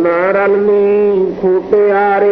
ਨਾ ਰਲਨੀ ਖੋਟਿਆਰੇ।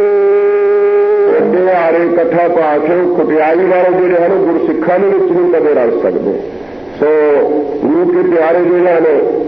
ਦਿਹਾੜੇ ਇਕੱਠਾ ਪਾ ਕੇ ਉਹ ਖੁਟਿਆਈ ਵਾਲੇ ਜਿਹੜੇ ਹਨ, ਉਹ ਗੁਰਸਿੱਖਾਂ ਦੇ ਵਿੱਚ ਨਹੀਂ ਕਦੇ ਰਲ ਸਕਦੇ। ਸੋ ਗੁਰੂ ਕੇ ਪਿਆਰੇ ਜਿਹੜੇ ਹਨ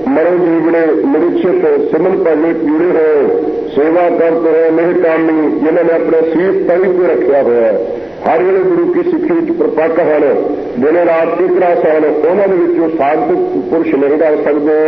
ਮਰੇ ਜੀਵੜੇ ਨਿਰੀਖਿਤ ਸਿਮਨ ਭਜੇ ਪੂਰੇ ਹੋਏ, ਸੇਵਾ ਕਰਦੇ ਹੋਏ ਨਹੀਂ ਕਾਮੀ ਜਿਨ੍ਹਾਂ ਨੇ ਆਪਣੇ ਸੀਸ ਤਲੀ ਤੇ ਰੱਖਿਆ ਹੋਇਆ ਹੈ। ਹਰ ਵੇਲੇ ਗੁਰੂ ਕੀ ਸਿੱਖੀ ਵਿੱਚ ਪ੍ਰਪੱਕ ਹਨ, ਦਿਨੇ ਰਾਤ ਇੱਕ ਰਾਸ ਹਨ, ਉਹਨਾਂ ਦੇ ਵਿੱਚੋਂ ਸਾਧਕ ਪੁਰਸ਼ ਨਹੀਂ ਰਲ ਸਕਦੇ।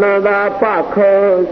ਉਹਨਾਂ ਦਾ ਭਖ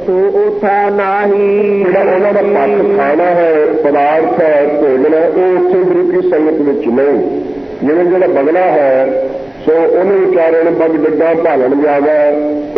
ਸੋ ਉਥਾ ਨਾਹੀ। ਜਿਹੜਾ ਉਹਨਾਂ ਦਾ ਪੱਖ ਖਾਣਾ ਹੈ, ਪਦਾਰਥ ਹੈ, ਭੋਜਨ ਹੈ, ਉਹ ਉੱਥੇ ਗੁਰੂ ਕੀ ਸੰਗਤ ਵਿੱਚ ਨਹੀਂ। ਜਿਵੇਂ ਜਿਹੜਾ ਬਗਲਾ ਹੈ, ਸੋ ਉਹਨੇ ਵਿਚਾਰੇ ਨੇ ਬਗ ਡੱਡਾ ਭਾਲਣ ਜਾਵਾ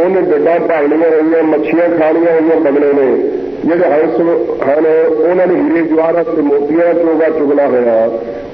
ਉਹਨੇ ਡੱਡਾ ਭਾਲਣੀਆਂ ਹੋਈਆਂ ਮੱਛੀਆਂ ਖਾਣੀਆਂ ਹੋਈਆਂ ਬਗਲੇ ਨੇ। ਜਿਹੜੇ ਹੰਸ ਹਨ, ਉਹਨਾਂ ਨੇ ਹੀਰੇ ਜਵਾਹਰਾਤ ਤੇ ਮੋਤੀਆਂ ਚੋਗਾ ਚੁਗਣਾ ਹੋਇਆ।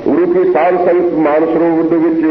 ਗੁਰੂ ਕੀ ਸਾਧ ਸੰਗਤ ਮਾਨ ਸਰੋਵਰ ਦੇ ਵਿੱਚ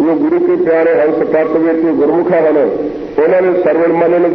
ਉਹ ਗੁਰੂ ਕੇ ਪਿਆਰੇ ਹੰਸ ਤੱਤ ਵਿੱਚ ਗੁਰਮੁਖਾ ਹਨ ਉਹਨਾਂ ਨੇ ਸਰਵਣ ਮਨ ਨੂੰ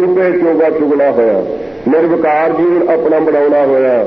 ਰੂਪੇ ਚੋਗਾ ਚੁਗਣਾ ਹੋਇਆ। ਨਿਰਵਿਕਾਰ ਜੀਵਨ ਆਪਣਾ ਬਣਾਉਣਾ ਹੋਇਆ।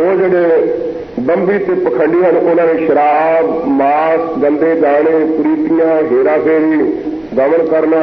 ਉਹ ਜਿਹੜੇ ਬੰਬੀ ਤੇ ਪਖੰਡੀ ਹਨ, ਉਹਨਾਂ ਨੇ ਸ਼ਰਾਬ, ਮਾਸ, ਗੰਦੇ ਦਾਣੇ, ਪ੍ਰੀਤੀਆਂ ਹੇਰਾ ਫੇਰੀ ਦਮਨ ਕਰਨਾ,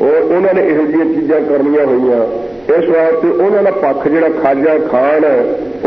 ਉਹ ਉਹਨਾਂ ਨੇ ਇਹੋ ਜਿਹੀਆਂ ਚੀਜ਼ਾਂ ਕਰਨੀਆਂ ਹੋਈਆਂ। ਇਸ ਵਾਸਤੇ ਉਹਨਾਂ ਦਾ ਪੱਖ ਜਿਹੜਾ ਖਾਜਾ ਖਾਨ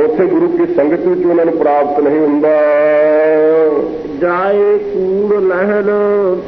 ਉੱਥੇ ਗੁਰੂ ਕੀ ਸੰਗਤ ਵਿੱਚ ਉਹਨਾਂ ਨੂੰ ਪ੍ਰਾਪਤ ਨਹੀਂ ਹੁੰਦਾ। ਜਾਏ ਕੂੜ ਲਹਿਣ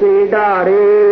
ਤੇ ਢਾਰੇ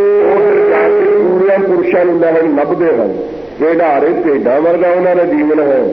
ਪੁਰਸ਼ਾਂ ਨੂੰ ਲਹਿਣ ਲੱਭਦੇ ਹਨ। ਇਹ ਭੇਡਾਂ ਵਰਗਾ ਉਹਨਾਂ ਦਾ ਜੀਵਨ ਹੈ,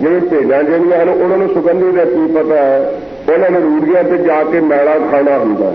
ਜਿਵੇਂ ਭੇਡਾਂ ਜਿਹੜੀਆਂ ਹਨ, ਉਹਨਾਂ ਨੂੰ ਸੁਗੰਧੀ ਦਾ ਕੀ ਪਤਾ ਹੈ? ਉਹਨਾਂ ਨੂੰ ਰੂੜੀਆਂ ਤੇ ਜਾ ਕੇ ਮੈਲਾ ਖਾਣਾ ਹੁੰਦਾ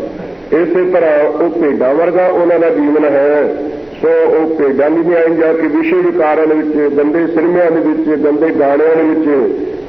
ਇਸੇ ਤਰ੍ਹਾਂ ਉਹ ਭੇਡਾਂ ਵਰਗਾ ਉਹਨਾਂ ਦਾ ਜੀਵਨ ਹੈ। ਸੋ ਉਹ ਭੇਡਾਂ ਦੀ ਨਿਆਈ ਜਾ ਕੇ ਵਿਸ਼ੇ ਵਿਕਾਰਾਂ ਵਿੱਚ, ਗੰਦੇ ਸਿਰਮਿਆਂ ਦੇ ਵਿੱਚ, ਗੰਦੇ ਗਾਣਿਆਂ ਦੇ ਵਿੱਚ,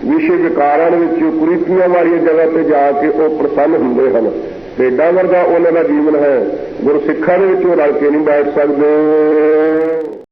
ਵਿਸ਼ੇ ਵਿਕਾਰਾਂ ਵਿੱਚ, ਕੁਰੀਤੀਆਂ ਵਾਲੀਆਂ ਜਗ੍ਹਾ ਤੇ ਜਾ ਕੇ ਉਹ ਪ੍ਰਸੰਨ ਹੁੰਦੇ ਹਨ। ਭੇਡਾਂ ਵਰਗਾ ਉਹਨਾਂ ਦਾ ਜੀਵਨ ਹੈ। ਗੁਰਸਿੱਖਾਂ ਦੇ ਵਿੱਚ ਉਹ ਰਲ ਕੇ ਨਹੀਂ ਬੈਠ ਸਕਦੇ।